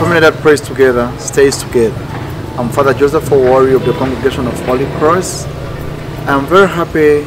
family that prays together stays together. I'm Father Joseph Owori of the Congregation of Holy Cross. I'm very happy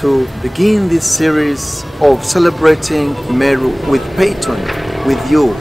to begin this series of celebrating Mary with Peyton, with you,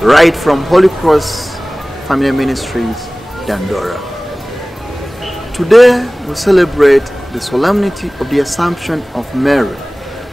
right from Holy Cross Family Ministries, Dandora. Today we celebrate the solemnity of the Assumption of Mary,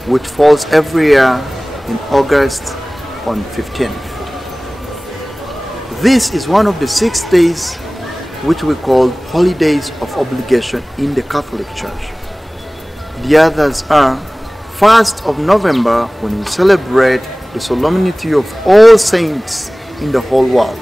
which falls every year in August on 15th. This is one of the six days which we call holy days of obligation in the Catholic Church. The others are 1st of November when we celebrate the solemnity of all saints in the whole world.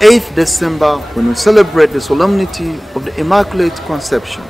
8th December when we celebrate the solemnity of the Immaculate Conception.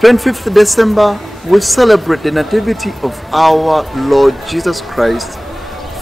25th December we celebrate the nativity of our Lord Jesus Christ.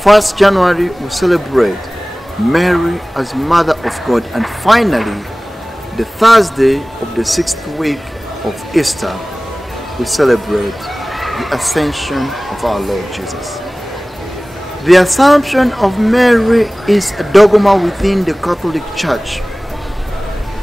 1st January we celebrate Mary as Mother of God and finally the Thursday of the sixth week of Easter we celebrate the ascension of our Lord Jesus. The Assumption of Mary is a dogma within the Catholic Church.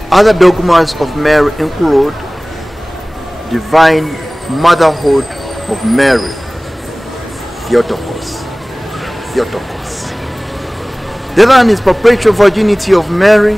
Other dogmas of Mary include divine motherhood of Mary, Theotokos. Theotokos. The other is perpetual virginity of Mary.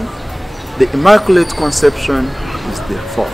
The Immaculate Conception is the fourth.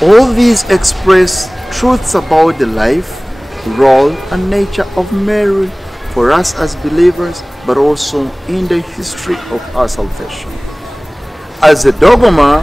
All these express truths about the life, role, and nature of Mary for us as believers, but also in the history of our salvation. As a dogma,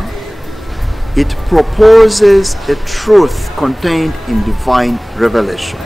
it proposes a truth contained in divine revelation,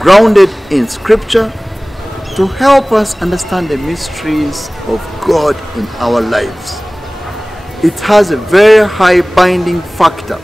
grounded in scripture to help us understand the mysteries of God in our lives. It has a very high binding factor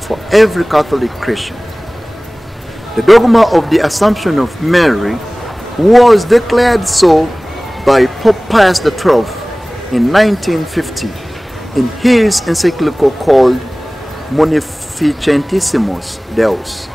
for every Catholic Christian. The dogma of the Assumption of Mary was declared so by Pope Pius XII in 1950 in his encyclical called Munificentissimus Deus.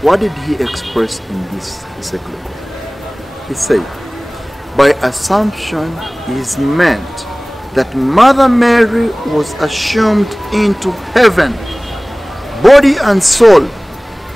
What did he express in this encyclical? He said, by assumption is meant that Mother Mary was assumed into heaven, body and soul,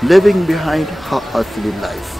leaving behind her earthly life.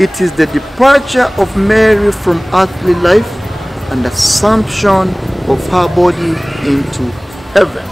It is the departure of Mary from earthly life and assumption of her body into heaven.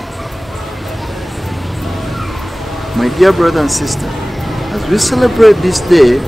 My dear brother and sister, as we celebrate this day,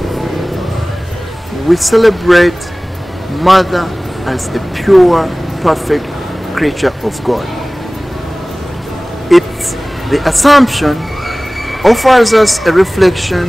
we celebrate Mother as the pure, perfect creature of God. It's the assumption offers us a reflection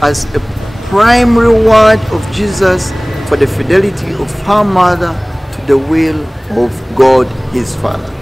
as a prime reward of Jesus for the fidelity of her mother to the will of God his Father.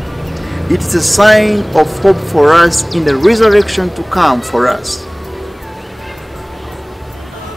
It is a sign of hope for us in the resurrection to come for us.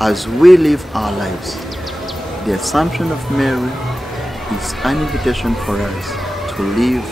As we live our lives, the Assumption of Mary is an invitation for us to live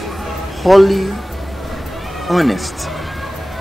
holy, honest,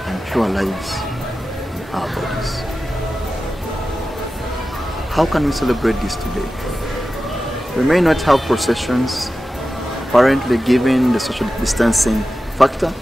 and pure lives in our bodies. How can we celebrate this today? We may not have processions, apparently given the social distancing factor,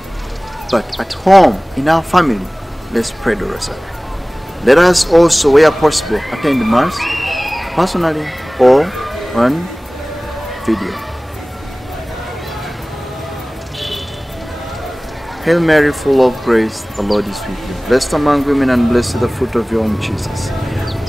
but at home, in our family, let's pray the rosary. Let us also, where possible, attend Mass personally or on video. Hail Mary, full of grace, the Lord is with you. Blessed among women and blessed the fruit of your womb, Jesus.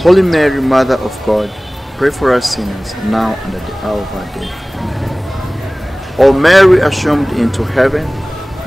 Holy Mary, Mother of God, pray for us sinners, now and at the hour of our death. Amen. O Mary, assumed into heaven,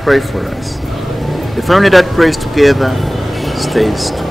pray for us. The family that prays together stays together.